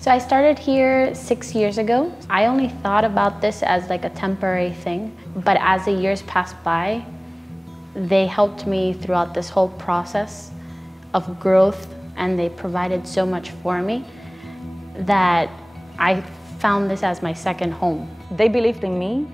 So I started here six years ago. I only thought about this as like a temporary thing, but as the years passed by, they helped me throughout this whole process of growth and they provided so much for me that I found this as my second home. They believed in me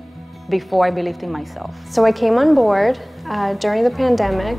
before I believed in myself. So I came on board uh, during the pandemic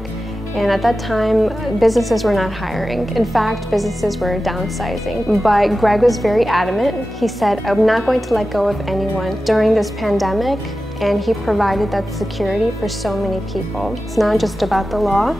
and at that time, businesses were not hiring. In fact, businesses were downsizing. But Greg was very adamant. He said, I'm not going to let go of anyone during this pandemic. And he provided that security for so many people. It's not just about the law,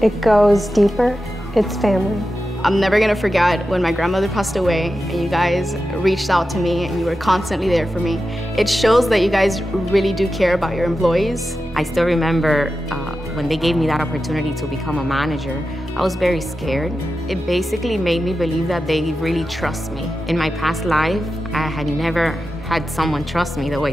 it goes deeper, it's family. I'm never gonna forget when my grandmother passed away and you guys reached out to me and you were constantly there for me. It shows that you guys really do care about your employees. I still remember uh, when they gave me that opportunity to become a manager, I was very scared. It basically made me believe that they really trust me. In my past life, I had never had someone trust me the way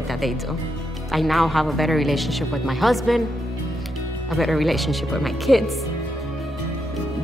that they do. I now have a better relationship with my husband, a better relationship with my kids.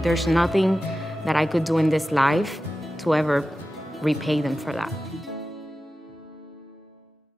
There's nothing that I could do in this life to ever repay them for that.